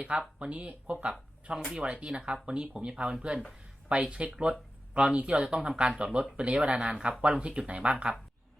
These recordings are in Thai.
ดีครับ วันนี้พบกับช่องวี่วาไรตี้นะครับ วันนี้ผมจะพาเพื่อนๆไปเช็ครถกรณีที่เราจะต้องทำการจอดรถเป็นระยะเวลานานครับว่าลงเช็คจุดไหนบ้างครับ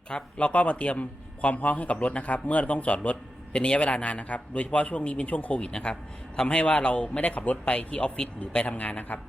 ครับเราก็มาเตรียมความพร้อมให้กับรถนะครับ เมื่อเราต้องจอดรถเป็นระยะเวลานานนะครับ โดยเฉพาะช่วงนี้เป็นช่วงโควิดนะครับทำให้ว่าเราไม่ได้ขับรถไปที่ออฟฟิศหรือไปทำงานนะครับ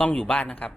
ต้องอยู่บ้านนะครับ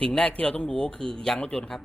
สิ่งแรกที่เราต้องดูก็คือยางรถยนต์ครับ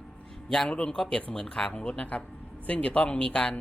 ยางรถยนต์ก็เปรียบเสมือนขาของรถนะครับ ซึ่งจะต้องมีการ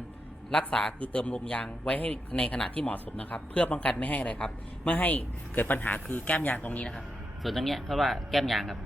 รักษาคือเติมลมยางไว้ให้ในขนาดที่เหมาะสมนะครับ เพื่อป้องกันไม่ให้อะไรครับไม่ให้เกิดปัญหาคือแก้มยางตรงนี้นะครับ ส่วนตรงเนี้ยเขาว่าแก้มยางครับ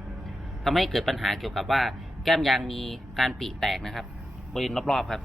ทำให้เกิดปัญหาเกี่ยวกับว่าแก้มยางมีการปริแตกนะครับ บริเวณรอบๆครับ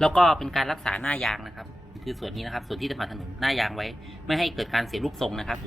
แล้วก็เป็นการรักษาหน้ายางนะครับ คือส่วนนี้นะครับ ส่วนที่จะผ่านถนนหน้ายางไว้ ไม่ให้เกิดการเสียรูปทรงนะครับ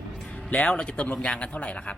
แล้วเราจะเติมลมยางกันเท่าไหร่ล่ะครับ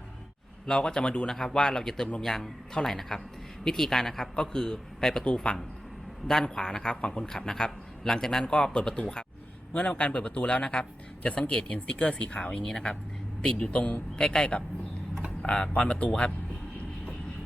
เราก็จะมาดูนะครับว่าเราจะเติมลมยางเท่าไหร่นะครับ วิธีการนะครับก็คือไปประตูฝั่ง ด้านขวานะครับฝั่งคนขับนะครับ หลังจากนั้นก็เปิดประตูครับ เมื่อทำการเปิดประตูแล้วนะครับ จะสังเกตเห็นสติกเกอร์สีขาวอย่างนี้นะครับ ติดอยู่ตรงใกล้ ๆ กับกรอนประตูครับ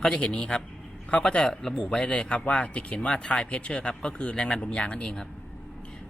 ก็จะเห็นนี้ครับเขาก็จะระบุไว้เลยครับว่าจะเขียนว่า try pressure ครับก็คือแรงดันลมยางนั่นเองครับ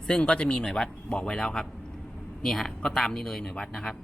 ซึ่งก็จะมีหน่วยวัดบอกไว้แล้วครับนี่ฮะก็ตามนี้เลยหน่วยวัดนะครับ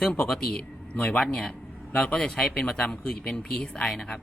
ซึ่งปกติหน่วยวัดเนี่ย เราก็จะใช้เป็นประจำคือจะเป็น PSI นะครับ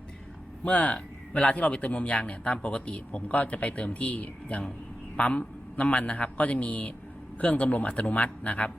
เมื่อ เวลาที่เราไปเติมลมยางเนี่ยตามปกติ ผมก็จะไปเติมที่อย่างปั๊มน้ำมันนะครับ ก็จะมีเครื่องเติมลมอัตโนมัตินะครับ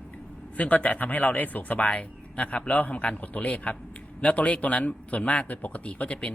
ซึ่งก็จะทำให้เราได้สะดวกสบายนะครับ แล้วทำการกดตัวเลขครับ แล้วตัวเลขตัวนั้นส่วนมากโดยปกติก็จะเป็น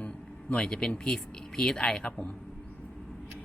หน่วยจะเป็น PSI ครับผม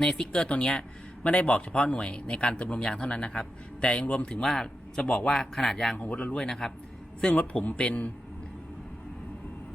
ในสติกเกอร์ตัวเนี้ยไม่ได้บอกเฉพาะหน่วยในการเติมลมยางเท่านั้นนะครับ แต่ยังรวมถึงว่าจะบอกว่าขนาดยางของรถเราด้วยนะครับ ซึ่งรถผมเป็น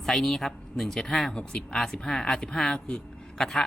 ไซส์นี้ครับหนึ่งเจ็ดห้าหกสิบ R สิบห้า R สิบห้าคือกระทะ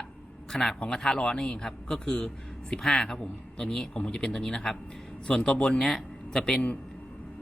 ขนาดของกระทะร้อนนั่นเองครับ ก็คือสิบห้าครับผม ตัวนี้ผมจะเป็นตัวนี้นะครับ ส่วนตัวบนเนี้ยจะเป็น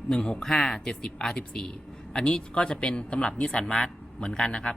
หนึ่งหกห้าเจ็ดสิบ R สิบสี่อันนี้ก็จะเป็นสำหรับนิสสันมาร์ทเหมือนกันนะครับ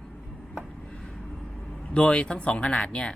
โดยทั้งสองขนาดเนี่ย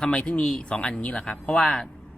ทำไมถึงมีสองอันนี้ล่ะครับ เพราะว่า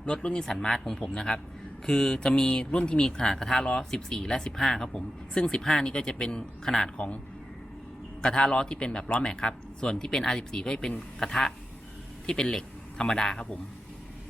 รถรุ่นนิสสันมาร์ทของผมนะครับคือจะมีรุ่นที่มีขนาดกระทะล้อ 14 และ 15 ครับผม ซึ่ง 15 นี่ก็จะเป็นขนาดของ กระทะล้อที่เป็นแบบล้อแม็กครับ ส่วนที่เป็น R14 ก็จะเป็นกระทะที่เป็นเหล็กธรรมดาครับผม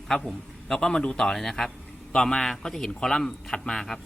ครับผม เราก็มาดูต่อเลยนะครับ ต่อมาก็จะเห็นคอลัมน์ถัดมาครับ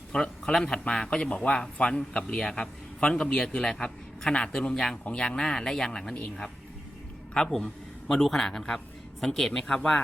คอลัมน์ถัดมาก็จะบอกว่าฟอนต์กับเรียครับ ฟอนต์กับเรียคืออะไรครับ ขนาดเติมลมยางของยางหน้าและยางหลังนั่นเองครับ ครับผม มาดูขนาดกันครับ สังเกตไหมครับว่า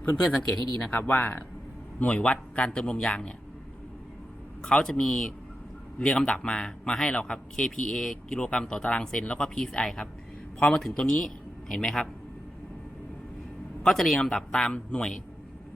เพื่อนๆสังเกตให้ดีนะครับว่าหน่วยวัดการเติมลมยางเนี่ยเขาจะมี เรียงลำดับมามาให้เราครับ kPa กิโลกรัมต่อตารางเซนแล้วก็ psi ครับ พอมาถึงตัวนี้เห็นไหมครับ ก็จะเรียงลำดับตามหน่วย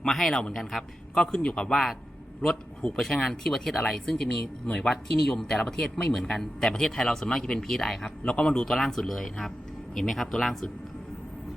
มาให้เราเหมือนกันครับ ก็ขึ้นอยู่กับว่ารถถูกไปใช้งานที่ประเทศอะไร ซึ่งจะมีหน่วยวัดที่นิยมแต่ละประเทศไม่เหมือนกัน แต่ประเทศไทยเราส่วนมากจะเป็น psi ครับ เราก็มาดูตัวล่างสุดเลยนะครับ เห็นไหมครับตัวล่างสุด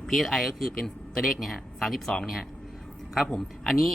psi ก็คือเป็นตัวเลขเนี่ยฮะสามสิบสองเนี่ยฮะ ครับผม อันนี้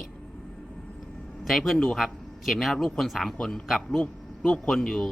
จะให้เพื่อนดูครับ เขียนไหมครับรูปคนสามคนกับรูป รูปคนอยู่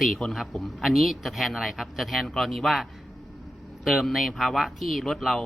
สี่คนครับ ผม อันนี้จะแทนอะไรครับ จะแทนกรณีว่าเติมในภาวะที่รถเรา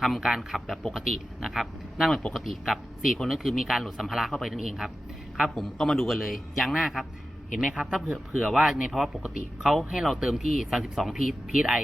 ทำการขับแบบปกตินะครับ นั่งแบบปกติกับสี่คนก็คือมีการโหลดสัมภาระเข้าไปนั่นเองครับ ครับ ผมก็มาดูกันเลยยางหน้าครับ เห็นไหมครับ ถ้าเผื่อว่าในภาวะปกติเขาให้เราเติมที่ 32พีพีไอ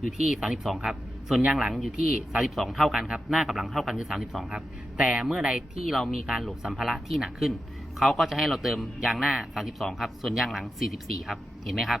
อยู่ที่ 32 ครับ ส่วนยางหลังอยู่ที่ 32 เท่ากันครับ หน้ากับหลังเท่ากันคือ 32 ครับ แต่เมื่อใดที่เรามีการโหลดสัมภาระที่หนักขึ้น เขาก็จะให้เราเติมยางหน้า 32 ครับ ส่วนยางหลัง 44 ครับ เห็นไหมครับ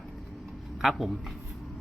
ครับผม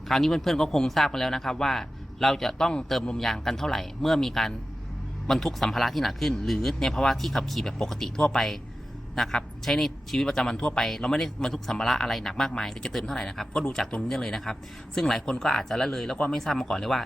คราวนี้เพื่อนๆก็คงทราบกันแล้วนะครับ ว่าเราจะต้องเติมลมยางกันเท่าไหร่ เมื่อมีการบรรทุกสัมภาระที่หนักขึ้น หรือในภาวะที่ขับขี่แบบปกติทั่วไปนะครับ ใช้ในชีวิตประจำวันทั่วไป เราไม่ได้บรรทุกสัมภาระอะไรหนักมากมายจะเติมเท่าไหร่นะครับ ก็ดูจากตรงนี้เลยนะครับ ซึ่งหลายคนก็อาจจะละเลย แล้วก็ไม่ทราบมาก่อนเลยว่า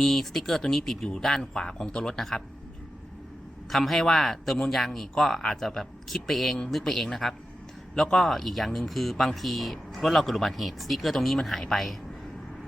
มีสติกเกอร์ตัวนี้ติดอยู่ด้านขวาของตัวรถนะครับ ทำให้ว่าเติมลมยางนี่ก็อาจจะแบบคิดไปเองนึกไปเองนะครับ แล้วก็อีกอย่างหนึ่งคือบางทีรถเราเกิดอุบัติเหตุสติกเกอร์ตรงนี้มันหายไป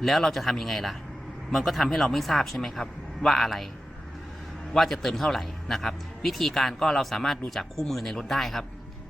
แล้วเราจะทำยังไงล่ะ มันก็ทำให้เราไม่ทราบใช่ไหมครับ ว่าอะไร ว่าจะเติมเท่าไหร่นะครับ วิธีการก็เราสามารถดูจากคู่มือในรถได้ครับ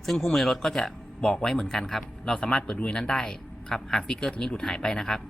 ซึ่งคู่มือในรถก็จะบอกไว้เหมือนกันครับ เราสามารถเปิดดูในนั้นได้ครับหากสติกเกอร์ตัวนี้หลุดหายไปนะครับ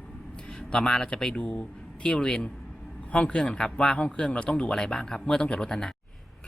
ต่อมาเราจะไปดูที่บริเวณห้องเครื่องกันครับว่าห้องเครื่องเราต้องดูอะไรบ้างครับ เมื่อต้องจอดรถนาน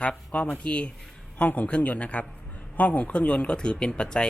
ครับก็มาที่ห้องของเครื่องยนต์นะครับ ห้องของเครื่องยนต์ก็ถือเป็นปัจจัย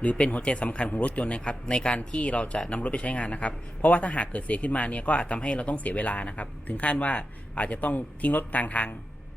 หรือเป็นหัวใจสำคัญของรถยนต์นะครับในการที่เราจะนำรถไปใช้งานนะครับ เพราะว่าถ้าหากเกิดเสียขึ้นมาเนี่ยก็อาจทำให้เราต้องเสียเวลานะครับ ถึงขั้นว่าอาจจะต้องทิ้งรถกลางทาง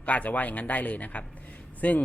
ก็อาจจะว่าอย่างนั้นได้เลยนะครับ ซึ่ง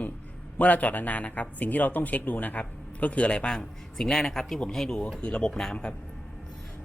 เมื่อเราจอดนานๆนะครับ สิ่งที่เราต้องเช็คดูนะครับ ก็คืออะไรบ้าง สิ่งแรกนะครับที่ผมให้ดูก็คือระบบน้ำครับ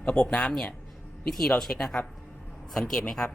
ระบบน้ำเนี่ยวิธีเราเช็คนะครับ สังเกตไหมครับ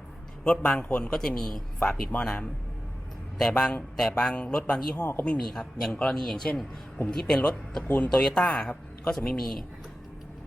รถบางคนก็จะมีฝาปิดหม้อน้ำ แต่บางแต่บางรถบางยี่ห้อก็ไม่มีครับ อย่างกรณีอย่างเช่น กลุ่มที่เป็นรถตระกูลโตโยต้าครับ ก็จะไม่มี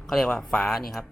เขาเรียกว่าฝานี่ครับ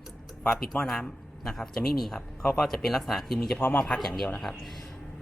ฝาปิดหม้อน้ำนะครับ จะไม่มีครับเขาก็จะเป็นลักษณะคือมีเฉพาะหม้อพักอย่างเดียวนะครับ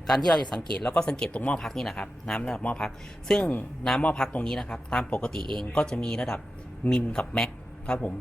การที่เราจะสังเกตเราก็สังเกตตรงหม้อพักนี่นะครับ น้ำระดับหม้อพัก ซึ่งน้ำหม้อพักตรงนี้นะครับ ตามปกติเองก็จะมีระดับมิลกับแม็กครับผม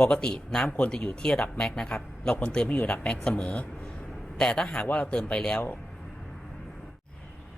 ปกติน้ำควรจะอยู่ที่ระดับแม็กนะครับ เราควรเติมให้อยู่ระดับแม็กเสมอ แต่ถ้าหากว่าเราเติมไปแล้ว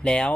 แล้ว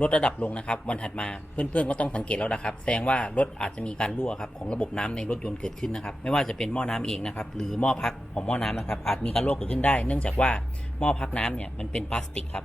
ลดระดับลงนะครับ วันถัดมาเพื่อนๆก็ต้องสังเกตแล้วนะครับ แสดงว่ารถอาจจะมีการรั่วครับของระบบน้ำในรถยนต์เกิดขึ้นนะครับ ไม่ว่าจะเป็นหม้อน้ำเองนะครับ หรือหม้อพักของหม้อน้ำนะครับ อาจมีการรั่วเกิดขึ้นได้ เนื่องจากว่าหม้อพักน้ำเนี่ยมันเป็นพลาสติกครับ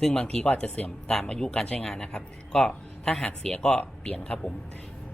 ซึ่งบางทีก็อาจจะเสื่อมตามอายุการใช้งานนะครับ ก็ถ้าหากเสียก็เปลี่ยนครับผม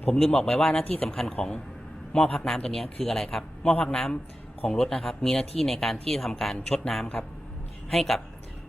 ผมลืมบอกไปว่าหน้าที่สำคัญของหม้อพักน้ำตัวนี้คืออะไรครับ หม้อพักน้ำของรถนะครับ มีหน้าที่ในการที่จะทำการชดน้ำครับ ให้กับ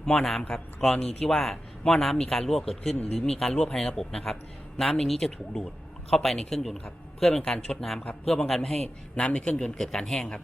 หม้อน้ำครับกรณีที่ว่าหม้อน้ำมีการรั่วเกิดขึ้น หรือมีการรั่วภายในระบบนะครับ น้ำในนี้จะถูกดูดเข้าไปในเครื่องยนต์ครับเพื่อเป็นการชดน้ำครับเพื่อป้องกันไม่ให้น้ำในเครื่องยนต์เกิดการแห้งครับ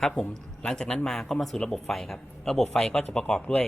ครับผมหลังจากนั้นมาก็มาสู่ระบบไฟครับ ระบบไฟก็จะประกอบด้วย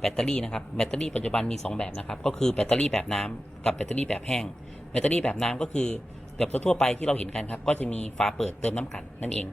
แบตเตอรี่นะครับแบตเตอรี่ปัจจุบันมี 2 แบบนะครับ ก็คือแบตเตอรี่แบบน้ำกับแบตเตอรี่แบบแห้ง แบตเตอรี่แบบน้ำก็คือแบบทั่วไปที่เราเห็นกันครับ ก็จะมีฝาเปิดเติมน้ำกันนั่นเอง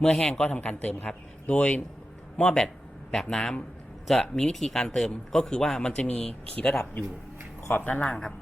เมื่อแห้งก็ทำการเติมครับ โดยหม้อแบตแบบน้ำ จะมีวิธีการเติมก็คือว่ามันจะมีขีดระดับอยู่ขอบด้านล่างครับ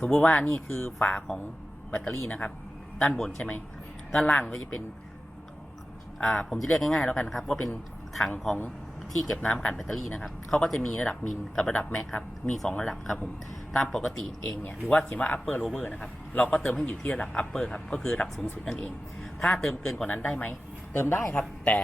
สมมติว่านี่คือฝาของแบตเตอรี่นะครับ ด้านบนใช่ไหมด้านล่างก็จะเป็น อ่า ผมจะเรียกง่ายๆแล้วกันครับ ว่าเป็นถังของที่เก็บน้ำกันแบตเตอรี่นะครับเขาก็จะมีระดับมินกับระดับแม็กครับ มี 2 ระดับครับผม ตามปกติเองเนี่ย หรือว่าเขียนว่า upper lower นะครับ เราก็เติมให้อยู่ที่ระดับ upper ครับ ก็คือระดับสูงสุดนั่นเอง ถ้าเติมเกินกว่านั้นได้ไหม เติมได้ครับ แต่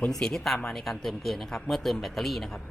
ผลเสียที่ตามมาในการเติมเกินนะครับ เมื่อเติมแบตเตอรี่นะครับ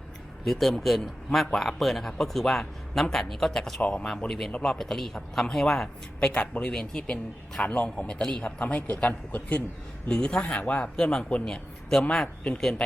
หรือเติมเกินมากกว่าอัปเปอร์นะครับ ก็คือว่าน้ำกัดนี้ก็จะกระชอกออกมาบริเวณรอบๆแบตเตอรี่ครับทำให้ว่าไปกัดบริเวณที่เป็นฐานรองของแบตเตอรี่ครับทำให้เกิดการผุเกิดขึ้น หรือถ้าหากว่าเพื่อนบางคนเนี่ยเติมมากจนเกินไป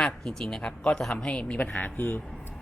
มากๆจริง ๆนะครับ ก็จะทำให้มีปัญหาคือ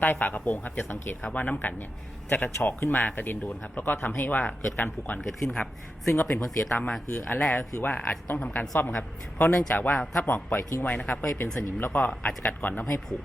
ใต้ฝากระโปรงครับจะสังเกตครับว่าน้ำกัดเนี่ยจะกระชอกขึ้นมากระเด็นโดนครับแล้วก็ทำให้ว่าเกิดการผุก่อนเกิดขึ้นครับ ซึ่งก็เป็นผลเสียตามมาคือ อันแรกก็คือว่าอาจจะต้องทำการซ่อมครับ เพราะเนื่องจากว่าถ้าปล่อยปล่อยทิ้งไว้นะครับ ก็จะเป็นสนิมแล้วก็อาจจะกัดก่อนทำให้ผุ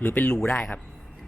หรือเป็นรูได้ครับ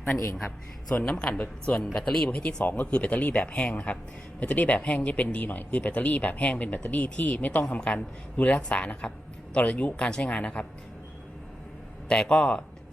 นั่นเองครับ ส่วนน้ำกันส่วนแบตเตอรี่ประเภทที่ 2 ก็คือแบตเตอรี่แบบแห้งนะครับแบตเตอรี่แบบแห้งจะเป็นดีหน่อยคือแบตเตอรี่แบบแห้งเป็นแบตเตอรี่ที่ไม่ต้องทำการดูแลรักษานะครับตลอดอายุการใช้งานนะครับ แต่ก็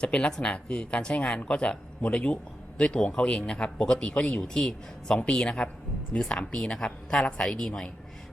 จะเป็นลักษณะคือการใช้งานก็จะหมดอายุด้วยตัวของเขาเองนะครับ ปกติก็จะอยู่ที่ 2 ปีนะครับ หรือ 3 ปีนะครับ ถ้ารักษาได้ดีหน่อย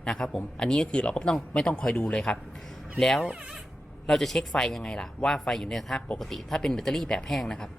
นะครับผมอันนี้ก็คือเราก็ต้องไม่ต้องคอยดูเลยครับ แล้วเราจะเช็คไฟยังไงล่ะ ว่าไฟอยู่ในสภาพปกติ ถ้าเป็นแบตเตอรี่แบบแห้งนะครับ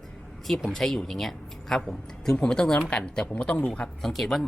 ที่ผมใช้อยู่อย่างเงี้ยครับผมถึงผมไม่ต้องเติมน้ำกัน แต่ผมก็ต้องดูครับ สังเกตว่า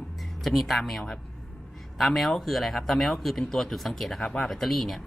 จะมีตาแมวครับ ตาแมวก็คืออะไรครับ ตาแมวก็คือเป็นตัวจุดสังเกตนะครับว่าแบตเตอรี่เนี่ย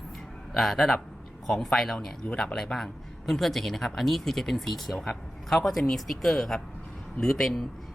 ระดับของไฟเราเนี่ยอยู่ระดับอะไรบ้าง เพื่อนๆจะเห็นนะครับ อันนี้คือจะเป็นสีเขียวครับเขาก็จะมีสติ๊กเกอร์ครับ หรือเป็น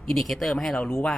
อินดิเคเตอร์มาให้เรารู้ว่า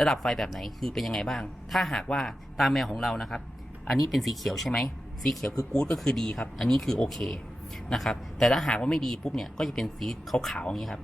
ระดับไฟแบบไหนคือเป็นยังไงบ้าง ถ้าหากว่าตาแมวของเรานะครับ อันนี้เป็นสีเขียวใช่ไหม สีเขียวคือกู๊ดก็คือดีครับ อันนี้คือโอเคนะครับ แต่ถ้าหากว่าไม่ดีปุ๊บเนี่ย ก็จะเป็นสีขาวๆอย่างนี้ครับ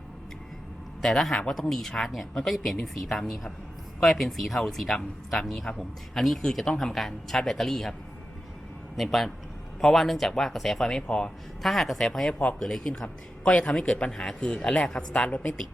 แต่ถ้าหากว่าต้องดีชาร์จเนี่ย มันก็จะเปลี่ยนเป็นสีตามนี้ครับ ก็จะเป็นสีเทาหรือสีดำตามนี้ครับผม อันนี้คือจะต้องทำการชาร์จแบตเตอรี่ครับ ในปะ เพราะว่าเนื่องจากว่ากระแสไฟไม่พอ ถ้าหากกระแสไฟไม่พอเกิดอะไรขึ้นครับ ก็จะทำให้เกิดปัญหาคืออันแรกครับสตาร์ทรถไม่ติด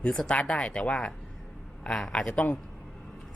หรือสตาร์ทได้แต่ว่าอ่าอาจจะต้อง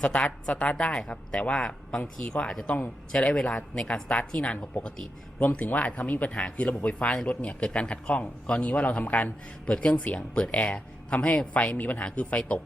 สตาร์ทสตาร์ทได้ครับ แต่ว่าบางทีก็อาจจะต้องใช้ระยะเวลาในการสตาร์ทที่นานกว่าปกติ รวมถึงว่าอาจจะทำให้มีปัญหาคือระบบไฟฟ้าในรถเนี่ยเกิดการขัดข้อง กรณีว่าเราทำการเปิดเครื่องเสียง เปิดแอร์ทำให้ไฟมีปัญหาคือไฟตก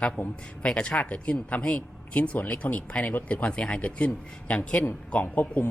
ครับผมไฟกระชากเกิดขึ้นทำให้ชิ้นส่วนอิเล็กทรอนิกส์ภายในรถเกิดความเสียหายเกิดขึ้น อย่างเช่นกล่องควบคุม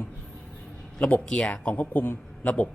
ระบบเกียร์กล่องควบคุมระบบ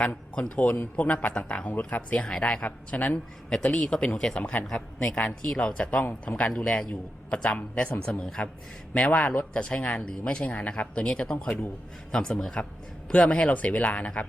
การคอนโทรลพวกหน้าปัดต่างๆของรถครับเสียหายได้ครับ ฉะนั้นแบตเตอรี่ก็เป็นหัวใจสำคัญครับในการที่เราจะต้องทำการดูแลอยู่ประจำและสม่ำเสมอครับแม้ว่ารถจะใช้งานหรือไม่ใช้งานนะครับ ตัวนี้จะต้องคอยดูสม่ำเสมอครับเพื่อไม่ให้เราเสียเวลานะครับ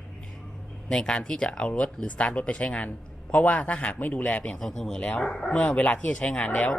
ในการที่จะเอารถหรือสตาร์ทรถไปใช้งาน เพราะว่าถ้าหากไม่ดูแลเป็นอย่างสม่ำเสมอแล้ว เมื่อเวลาที่จะใช้งานแล้ว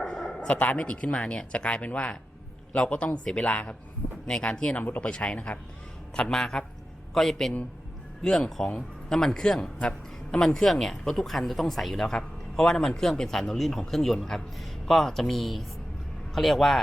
สตาร์ทไม่ติดขึ้นมาเนี่ยจะกลายเป็นว่า เราก็ต้องเสียเวลาครับในการที่จะนำรถออกไปใช้นะครับ ถัดมาครับ ก็จะเป็นเรื่องของน้ำมันเครื่องครับ น้ำมันเครื่องเนี่ยรถทุกคันจะต้องใส่อยู่แล้วครับ เพราะว่าน้ำมันเครื่องเป็นสารหล่อลื่นของเครื่องยนต์ครับ ก็จะมีเขาเรียกว่า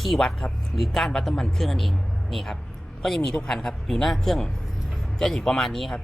ที่วัดครับ หรือก้านวัดน้ำมันเครื่องนั่นเองนี่ครับ ก็จะมีทุกคันครับ อยู่หน้าเครื่องก็จะอยู่ประมาณนี้ครับ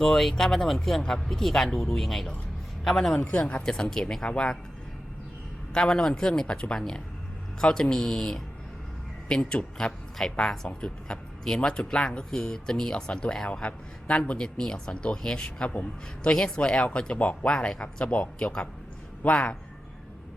โดยก้านวัดน้ำมันเครื่องครับ วิธีการดูดูยังไงเหรอก้านวัดน้ำมันเครื่องครับ จะสังเกตไหมครับว่าก้านวัดน้ำมันเครื่องในปัจจุบันเนี่ยเขาจะมีเป็นจุดครับ ข่ปลาสองจุดครับเห็นว่าจุดล่างก็คือจะมีอักษรตัว L ครับ ด้านบนจะมีอักษรตัว H ครับผมตัว H ตัว L ก็จะบอกว่าอะไรครับ จะบอกเกี่ยวกับว่า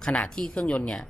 ขณะที่เครื่องยนต์เนี่ย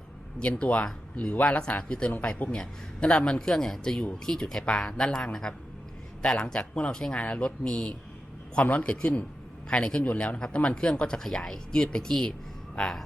เย็นตัวหรือว่าลักษณะคือเติมลงไปปุ๊บเนี่ยน้ำมันมันเครื่องเนี่ยจะอยู่ที่จุดไข่ปลาด้านล่างนะครับ แต่หลังจากเมื่อเราใช้งานแล้วรถมีความร้อนเกิดขึ้นภายในเครื่องยนต์แล้วนะครับน้ำมันเครื่องก็จะขยายยืดไปที่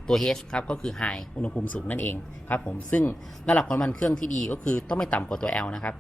ตัว H ครับก็คือ High อุณหภูมิสูงนั่นเองครับผมซึ่งระดับความมันเครื่องที่ดีก็คือต้องไม่ต่ำกว่าตัว L นะครับ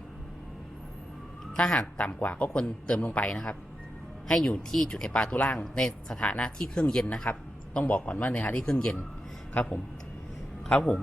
ถ้าหากต่ำกว่าก็ควรเติมลงไปนะครับ ให้อยู่ที่จุดไขปลาตัวล่างในสถานะที่เครื่องเย็นนะครับ ต้องบอกก่อนว่าในสถานะที่เครื่องเย็นครับผมครับผม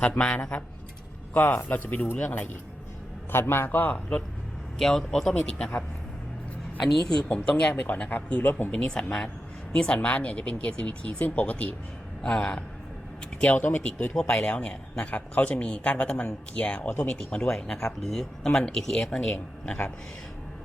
ถัดมานะครับ ก็เราจะไปดูเรื่องอะไรอีก ถัดมาก็รถเกียวออโตเมติกนะครับ อันนี้คือผมต้องแยกไปก่อนนะครับ คือรถผมเป็นนิสสันมาร์ท นิสสันมาร์เนี่ยจะเป็นเกียร์ CVT ซึ่งปกติเกียร์ออโตเมติกโดยทั่วไปแล้วเนี่ยนะครับเขาจะมีการวัดน้ำมันเกียร์ออโตเมติกมาด้วยนะครับหรือน้ำมัน ATF นั่นเองนะครับ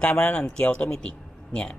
การวัดน้ำมันเกียร์ออโตเมติกเนี่ย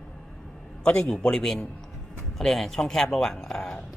ก็จะอยู่บริเวณเขาเรียกไงช่องแคบระหว่าง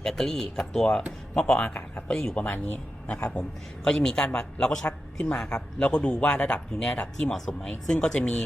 แบตเตอรี่กับตัวหม้อกรองอากาศครับก็จะอยู่ประมาณนี้นะครับผมก็จะมีการวัดเราก็ชักขึ้นมาครับแล้วก็ดูว่าระดับอยู่ในระดับที่เหมาะสมไหมซึ่งก็จะมี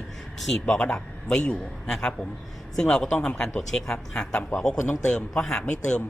ขีดบอกระดับไว้อยู่นะครับผม ซึ่งเราก็ต้องทำการตรวจเช็คครับ หากต่ำกว่าก็ควรต้องเติม เพราะหากไม่เติม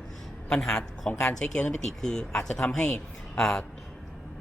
ปัญหาของการใช้เกียร์ออโตเมติกคือ อาจจะทำให้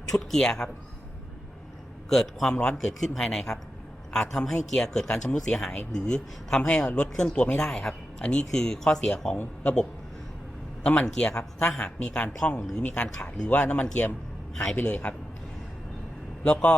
ชุดเกียร์ครับ เกิดความร้อนเกิดขึ้นภายในครับ อาจทำให้เกียร์เกิดการชำรุดเสียหาย หรือทำให้รถเคลื่อนตัวไม่ได้ครับ อันนี้คือข้อเสียของระบบน้ำมันเกียร์ครับ ถ้าหากมีการพร่องหรือมีการขาดหรือว่าน้ำมันเกียร์หายไปเลยครับ แล้วก็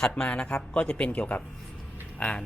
ถัดมานะครับก็จะเป็นเกี่ยวกับ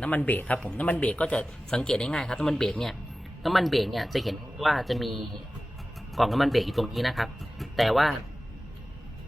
น้ำมันเบรกครับผมน้ำมันเบรกก็จะสังเกตได้ง่ายครับน้ำมันเบรกเนี่ยน้ำมันเบรกเนี่ยจะเห็นว่าจะมีกล่องน้ำมันเบรกอยู่ตรงนี้นะครับ แต่ว่า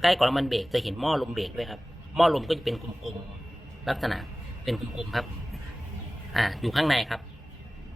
ใกล้กล่องน้ำมันเบรกจะเห็นหม้อลมเบรกด้วยครับ หม้อลมก็จะเป็นกลมๆลักษณะเป็นกลมๆครับ อ่า อยู่ข้างในครับ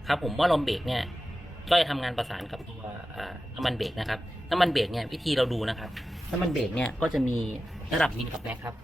ครับ ผมว่าลมเบรกเนี่ยก็จะทำงานประสานกับตัวน้ำมันเบรกนะครับ น้ำมันเบรกเนี่ยวิธีเราดูนะครับ น้ำมันเบรกเนี่ยก็จะมีระดับมิลกับแม็กครับ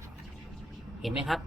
เห็นไหมครับ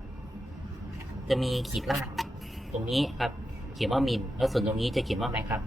จะมีขีดลากตรงนี้ครับ เขียนว่ามิลแล้วส่วนตรงนี้จะเขียนว่าแม็กครับ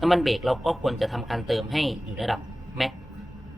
น้ำมันเบรกเราก็ควรจะทำการเติมให้อยู่ระดับแม็ก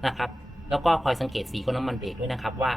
นะครับ แล้วก็คอยสังเกตสีของน้ำมันเบรกด้วยนะครับว่า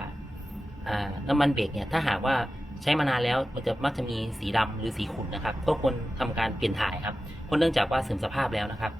น้ำมันเบรกเนี่ยถ้าหากว่าใช้มานานแล้วมันจะมักจะมีสีดำหรือสีขุ่นนะครับ ก็ควรทำการเปลี่ยนถ่ายครับเพราะเนื่องจากว่าเสื่อมสภาพแล้วนะครับ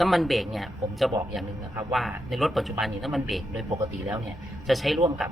น้ำมันเบรกเนี่ยผมจะบอกอย่างหนึ่งนะครับ ว่าในรถปัจจุบันนี้น้ำมันเบรกโดยปกติแล้วเนี่ยจะใช้ร่วมกับ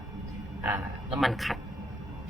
น้ำมันขัด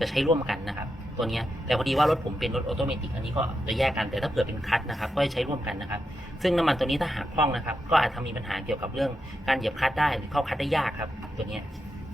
จะใช้ร่วมกันนะครับ ตัวนี้แต่พอดีว่ารถผมเป็นรถออโตเมติกอันนี้ก็จะแยกกันแต่ถ้าเผื่อเป็นคัทนะครับ ก็จะใช้ร่วมกันนะครับ ซึ่งน้ำมันตัวนี้ถ้าหากพร่องนะครับ ก็อาจทำมีปัญหาเกี่ยวกับเรื่องการเหยียบคลัตช์ได้หรือเข้าคลัตช์ได้ยากครับ ตัวนี้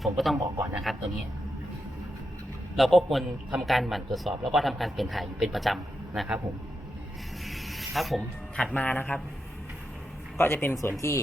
ผมก็ต้องบอกก่อนนะครับ ตัวนี้ เราก็ควรทำการหมั่นตรวจสอบ แล้วก็ทำการเปลี่ยนถ่ายอยู่เป็นประจำนะครับ ผม ครับผมถัดมานะครับ ก็จะเป็นส่วนที่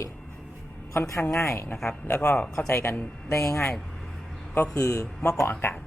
ค่อนข้างง่ายนะครับ แล้วก็เข้าใจกันได้ง่าย ๆ ก็คือหม้อกรองอากาศ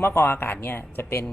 หม้อกรองอากาศเนี่ยจะเป็น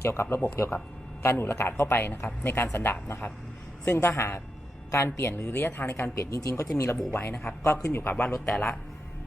เกี่ยวกับระบบเกี่ยวกับการดูดอากาศเข้าไปนะครับ ในการสันดาปนะครับ ซึ่งถ้าหากการเปลี่ยนหรือระยะทางในการเปลี่ยนจริง ๆ ก็จะมีระบุไว้นะครับ ก็ขึ้นอยู่กับว่ารถแต่ละ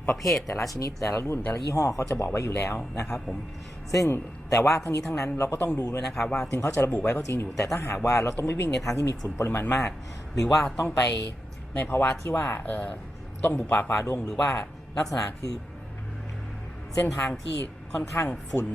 ประเภทแต่ละชนิดแต่ละรุ่นแต่ละยี่ห้อเขาจะบอกไว้อยู่แล้วนะครับผมซึ่งแต่ว่าทั้งนี้ทั้งนั้นเราก็ต้องดูด้วยนะครับว่าถึงเขาจะระบุไว้ก็จริงอยู่ แต่ถ้าหากว่าเราต้องไม่วิ่งในทางที่มีฝุ่นปริมาณมาก หรือว่าต้องไปในภาวะที่ว่าต้องบุกป่าฝ่าดง หรือว่าลักษณะคือ เส้นทางที่ค่อนข้างฝุ่น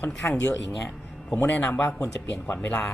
ค่อนข้างเยอะอย่างเงี้ย ผมก็แนะนำว่าควรจะเปลี่ยนก่อนเวลา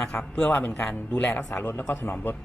นะครับ เพื่อว่าเป็นการดูแลรักษารถแล้วก็ถนอมรถ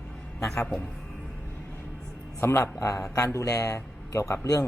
นะครับผมสำหรับการดูแลเกี่ยวกับเรื่อง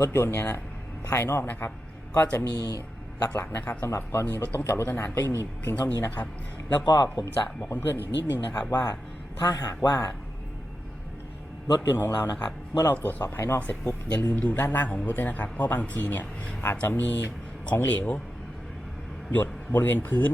รถยนต์เนี่ยนะภายนอกนะครับ ก็จะมีหลักๆนะครับสำหรับกรณีรถต้องจอดรถนานก็ยังมีเพียงเท่านี้นะครับ แล้วก็ผมจะบอกเพื่อนๆอีกนิดนึงนะครับว่าถ้าหากว่า รถยนต์ของเรานะครับ เมื่อเราตรวจสอบภายนอกเสร็จปุ๊บอย่าลืมดูด้านล่างของรถด้วยนะครับ เพราะบางทีเนี่ยอาจจะมีของเหลว หยดบริเวณพื้น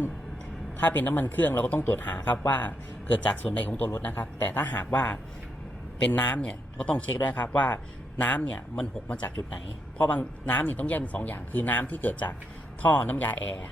ถ้าเป็นน้ำมันเครื่องเราก็ต้องตรวจหาครับว่าเกิดจากส่วนใดของตัวรถนะครับ แต่ถ้าหากว่าเป็นน้ำเนี่ยก็ต้องเช็คด้วยครับว่าน้ำเนี่ยมันหกมาจากจุดไหน เพราะบางน้ำเนี่ยต้องแยกเป็นสองอย่าง คือน้ำที่เกิดจากท่อน้ำยาแอร์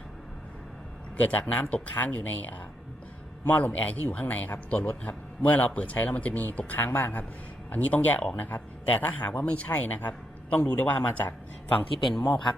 เกิดจากน้ำตกค้างอยู่ในหม้อลมแอร์ที่อยู่ข้างในครับตัวรถครับ เมื่อเราเปิดใช้แล้วมันจะมีตกค้างบ้างครับ อันนี้ต้องแยกออกนะครับ แต่ถ้าหากว่าไม่ใช่นะครับ ต้องดูด้วยว่ามาจากฝั่งที่เป็นหม้อพัก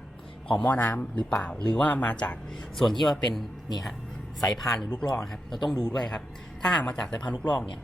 ของหม้อน้ำหรือเปล่า หรือว่ามาจากส่วนที่ว่าเป็นนี่ฮะสายพานหรือลูกลอกครับ เราต้องดูด้วยครับ ถ้าหากมาจากสายพานลูกลอกเนี่ย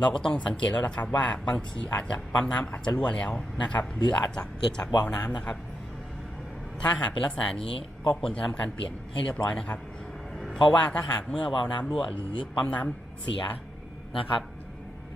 เราก็ต้องสังเกตแล้วนะครับ ว่าบางทีอาจจะปั๊มน้ำอาจจะรั่วแล้วนะครับ หรืออาจจะเกิดจากวาล์วน้ำนะครับ ถ้าหากเป็นลักษณะนี้ก็ควรจะทำการเปลี่ยนให้เรียบร้อยนะครับ เพราะว่าถ้าหากเมื่อวาล์วน้ำรั่ว หรือปั๊มน้ำเสียนะครับ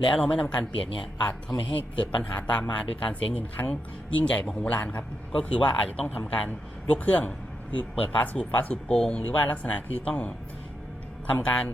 แล้วเราไม่ทำการเปลี่ยนเนี่ยอาจทำให้เกิดปัญหาตามมาโดยการเสียเงินครั้งยิ่งใหญ่มโหฬารครับ ก็คือว่าอาจจะต้องทำการยกเครื่องคือเปิดฟ้าสูบฟ้าสูบโกง หรือว่าลักษณะคือต้องทำการ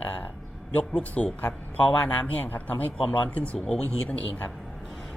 ยกลูกสูบครับเพราะว่าน้ำแห้งครับทำให้ความร้อนขึ้นสูงโอเวอร์ฮีทนั่นเองครับ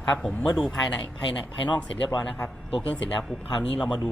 ครับผมเมื่อดูภายในภายในภายนอกเสร็จเรียบร้อยนะครับตัวเครื่องเสร็จแล้วปุ๊บคราวนี้เรามาดู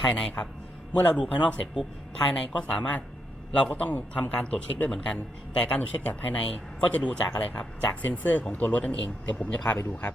ภายในครับ เมื่อเราดูภายนอกเสร็จปุ๊บภายในก็สามารถ เราก็ต้องทำการตรวจเช็คด้วยเหมือนกัน แต่การตรวจเช็คจากภายในก็จะดูจากอะไรครับ จากเซ็นเซอร์ของตัวรถนั่นเอง เดี๋ยวผมจะพาไปดูครับ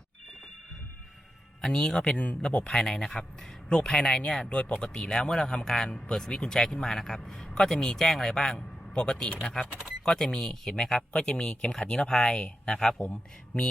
อันนี้ก็เป็นระบบภายในนะครับ ระบบภายในเนี่ยโดยปกติแล้วเมื่อเราทำการเปิดสวิตช์กุญแจขึ้นมานะครับ ก็จะมีแจ้งอะไรบ้าง ปกตินะครับ ก็จะมีเห็นไหมครับ ก็จะมีเข็มขัดนิรภัยนะครับ ผม มี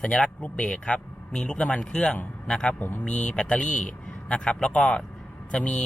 สัญลักษณ์รูปเบรกครับ มีรูปน้ำมันเครื่องนะครับ ผม มีแบตเตอรี่นะครับ แล้วก็ จะมี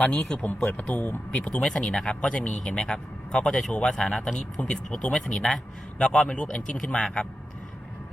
ตอนนี้คือผมเปิดประตูปิดประตูไม่สนิทนะครับ ก็จะมีเห็นไหมครับเขาก็จะโชว์ว่าสถานะตอนนี้คุณปิดประตูไม่สนิทนะ แล้วก็เป็นรูป engine ขึ้นมาครับ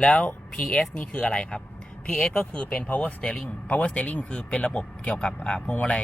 แล้ว PS นี่คืออะไรครับ PS ก็คือเป็น power steering power steering คือเป็นระบบเกี่ยวกับพวงมาลัย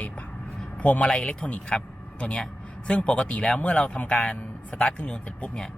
พวงมาลัยอิเล็กทรอนิกส์ครับ ตัวเนี้ยซึ่งปกติแล้วเมื่อเราทำการสตาร์ทเครื่องยนต์เสร็จปุ๊บเนี่ย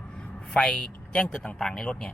ไฟแจ้งเตือนต่างๆ ในรถเนี่ย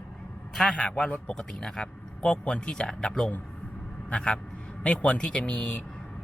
ถ้าหากว่ารถปกตินะครับ ก็ควรที่จะดับลงนะครับ ไม่ควรที่จะมี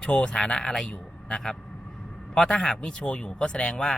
โชว์สถานะอะไรอยู่นะครับ เพราะถ้าหากไม่โชว์อยู่ก็แสดงว่า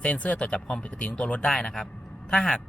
เซ็นเซอร์ตรวจจับความผิดปกติของตัวรถได้นะครับ ถ้าหาก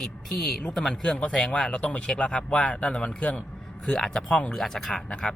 ติดที่รูปน้ำมันเครื่องก็แสดงว่าเราต้องไปเช็คแล้วครับว่าด้านน้ำมันเครื่องคืออาจจะพ่องหรืออาจจะขาดนะครับ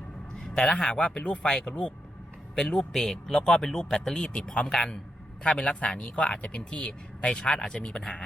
แต่ถ้าหากว่าเป็นรูปไฟกับรูปเป็นรูปเบรกแล้วก็เป็นรูปแบตเตอรี่ติดพร้อมกัน ถ้าเป็นลักษณะนี้ก็อาจจะเป็นที่ไดชาร์จอาจจะมีปัญหา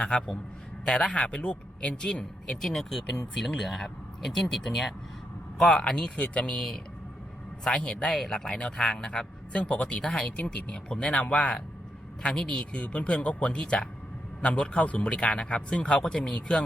นะครับผมแต่ถ้าหากเป็นรูป Engine Engine ก็คือเป็นสีเหลืองๆครับ Engine ติดตัวเนี้ยก็อันนี้คือจะมี สาเหตุได้หลากหลายแนวทางนะครับ ซึ่งปกติถ้าหาก Engine ติดเนี่ยผมแนะนำว่าทางที่ดีคือเพื่อนๆก็ควรที่จะนำรถเข้าศูนย์บริการนะครับ ซึ่งเขาก็จะมีเครื่อง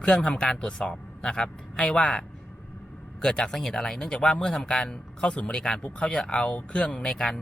เครื่องทำการตรวจสอบนะครับ ให้ว่าเกิดจากสาเหตุอะไร เนื่องจากว่าเมื่อทำการเข้าศูนย์บริการปุ๊บเขาจะเอาเครื่องในการ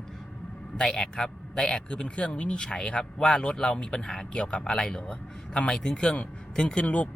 ไดแอกครับไดแอกคือเป็นเครื่องวินิจฉัยครับว่ารถเรามีปัญหาเกี่ยวกับอะไรหรอทำไมถึงเครื่องถึงขึ้นรูป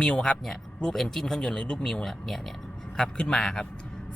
มิวครับเนี่ยรูปเอนจินเครื่องยนต์หรือรูปมิวเนี่ยเนี่ยเนี่ยครับขึ้นมาครับ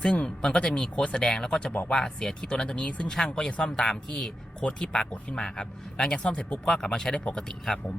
ซึ่งมันก็จะมีโค้ดแสดงแล้วก็จะบอกว่าเสียที่ตัวนั้นตัวนี้ ซึ่งช่างก็จะซ่อมตามที่โค้ดที่ปรากฏขึ้นมาครับ หลังจากซ่อมเสร็จปุ๊บก็กลับมาใช้ได้ปกติครับผม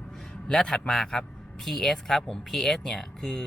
และถัดมาครับ PS ครับผม PS เนี่ยคือ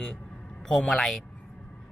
พวงมาลัย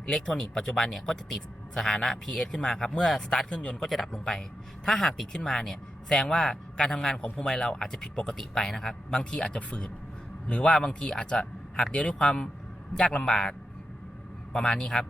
อิเล็กทรอนิกส์ปัจจุบันเนี่ยก็จะติดสถานะ PS ขึ้นมาครับ เมื่อสตาร์ทเครื่องยนต์ก็จะดับลงไป ถ้าหากติดขึ้นมาเนี่ยแสดงว่าการทำงานของพวงมาลัยเราอาจจะผิดปกติไปนะครับ บางทีอาจจะฝืดหรือว่าบางทีอาจจะหักเดียวด้วยความยากลำบากประมาณนี้ครับ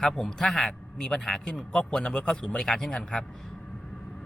ครับผมถ้าหากมีปัญหาขึ้นก็ควรนำรถเข้าศูนย์บริการเช่นกันครับ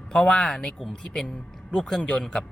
เพราะว่าในกลุ่มที่เป็นรูปเครื่องยนต์กับ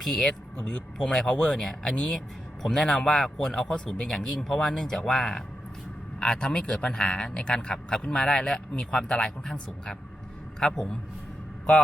PS หรือพวงมาลัย power เนี่ย อันนี้ผมแนะนำว่าควรเอาเข้าศูนย์เป็นอย่างยิ่ง เพราะว่าเนื่องจากว่าอาจทำให้เกิดปัญหาในการขับขับขึ้นมาได้ และมีความอันตรายค่อนข้างสูงครับ ครับผมก็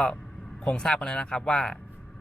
คงทราบกันแล้วนะครับว่า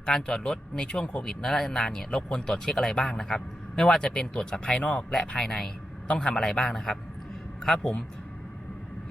การจอดรถในช่วงโควิดนานๆเนี่ยเราควรตรวจเช็คอะไรบ้างนะครับ ไม่ว่าจะเป็นตรวจจากภายนอกและภายในต้องทำอะไรบ้างนะครับ ครับผม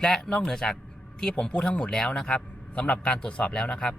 และนอกเหนือจากที่ผมพูดทั้งหมดแล้วนะครับสำหรับการตรวจสอบแล้วนะครับ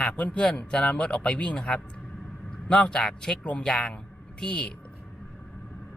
หากเพื่อนๆจะนำรถออกไปวิ่งนะครับ นอกจากเช็คลมยางที่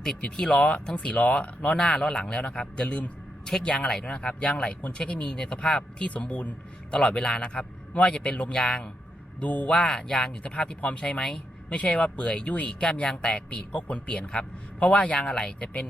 ติดอยู่ที่ล้อทั้งสี่ล้อล้อหน้าล้อหลังแล้วนะครับอย่าลืมเช็คยางอะไหล่ด้วยนะครับ ยางอะไหล่ควรเช็คให้มีในสภาพที่สมบูรณ์ตลอดเวลานะครับไม่ว่าจะเป็นลมยาง ดูว่ายางอยู่สภาพที่พร้อมใช้ไหมไม่ใช่ว่าเปื่อยยุ่ยแก้มยางแตกปีกก็ควรเปลี่ยนครับ เพราะว่ายางอะไหล่จะเป็น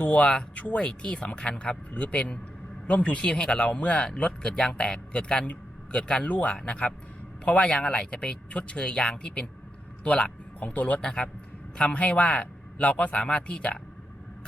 ตัวช่วยที่สำคัญครับ หรือเป็น ร่มชูชีพให้กับเราเมื่อรถเกิดยางแตกเกิดการเกิดการรั่วนะครับ เพราะว่ายางอะไหล่จะไปชดเชยยางที่เป็นตัวหลักของตัวรถนะครับทำให้ว่าเราก็สามารถที่จะ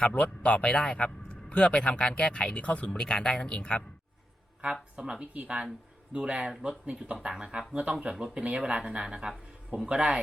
ขับรถต่อไปได้ครับ เพื่อไปทำการแก้ไขหรือเข้าศูนย์บริการได้นั่นเองครับ ครับสำหรับวิธีการดูแลรถในจุดต่างๆนะครับ เมื่อต้องจอดรถเป็นระยะเวลานานๆนะครับ ผมก็ได้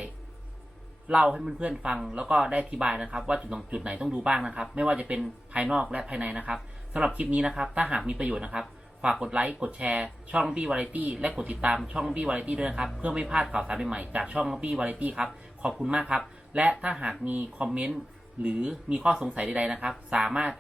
เล่าให้เพื่อนๆฟัง แล้วก็ได้อธิบายนะครับ ว่าจุดตรงจุดไหนต้องดูบ้างนะครับ ไม่ว่าจะเป็นภายนอกและภายในนะครับ สำหรับคลิปนี้นะครับ ถ้าหากมีประโยชน์นะครับ ฝากกดไลค์ กดแชร์ ช่องบี้วาไรตี้ และกดติดตามช่องบี้วาไรตี้ด้วยนะครับ เพื่อไม่พลาดข่าวสารใหม่ๆ จากช่องบี้วาไรตี้ครับ ขอบคุณมากครับ และถ้าหากมีคอมเมนต์หรือมีข้อสงสัยใดๆนะครับ สามารถ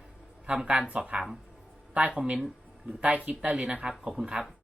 ทำการสอบถามใต้คอมเมนต์หรือใต้คลิปได้เลยนะครับ ขอบคุณครับ